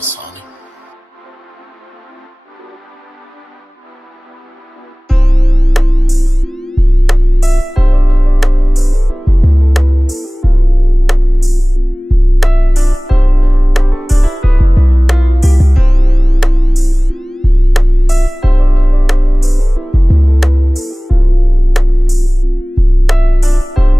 Sonny.